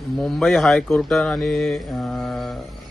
मुंबई हायकोर्टानं आणि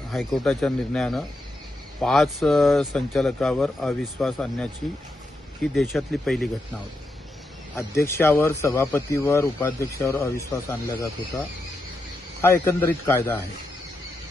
हायकोर्टाच्या निर्णयानं पाच संचालकावर अविश्वास आणण्याची ही देशातली पहिली घटना होती. अध्यक्षावर सभापतीवर उपाध्यक्षावर अविश्वास आणला जात होता. हा एकंदरीत कायदा आहे.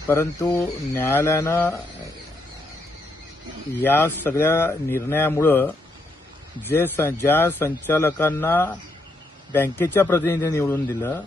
परंतु न्यायालयानं या सगळ्या निर्णयामुळं जे स- ज्या संचालकांना बँकेच्या प्रतिनिधी निवडून दिलं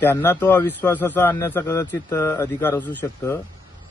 त्यांना तो अविश्वासाचा आणण्याचा कदाचित अधिकार असू शकतं.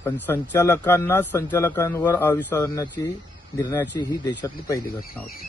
पण संचालकांना संचालकांवर अविश्वास आणण्याची निर्णयाची ही देशातली पहिली घटना होती.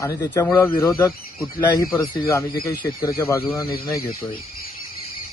आणि त्याच्यामुळं विरोधक कुठल्याही परिस्थितीत आम्ही जे काही शेतकऱ्याच्या बाजूने निर्णय घेतोय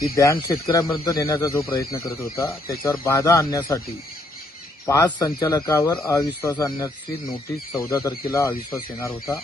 ही बँक शेतकऱ्यांपर्यंत नेण्याचा जो प्रयत्न करत होता त्याच्यावर बाधा आणण्यासाठी पाच संचालकावर अविश्वास आणण्याची नोटीस चौदा तारखेला अविश्वास येणार होता.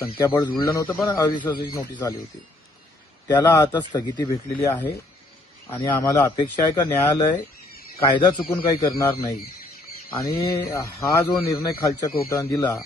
संख्याबळ जुळलं नव्हतं पण अविश्वासाची नोटीस आली होती. त्याला आता स्थगिती भेटलेली आहे. आणि आम्हाला अपेक्षा आहे का न्यायालय कायदा चुकून काही करणार नाही. आणि हा जो निर्णय खालच्या कोर्टाने दिला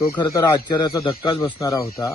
तो खरं तर आश्चर्याचा धक्काच बसणारा होता.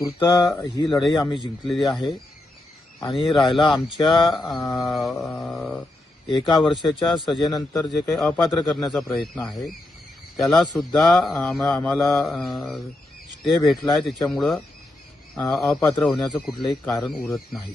तूर्त ही लढाई आम्ही जिंकलेली आहे. आणि राहिला आमच्या एका वर्षाच्या सजेनंतर जे काही अपात्र करण्याचा प्रयत्न आहे त्याला सुद्धा आम- आम्हाला स्टे भेटला आहे त्याच्यामुळं अपात्र होण्याचं कुठलंही कारण उरत नाही.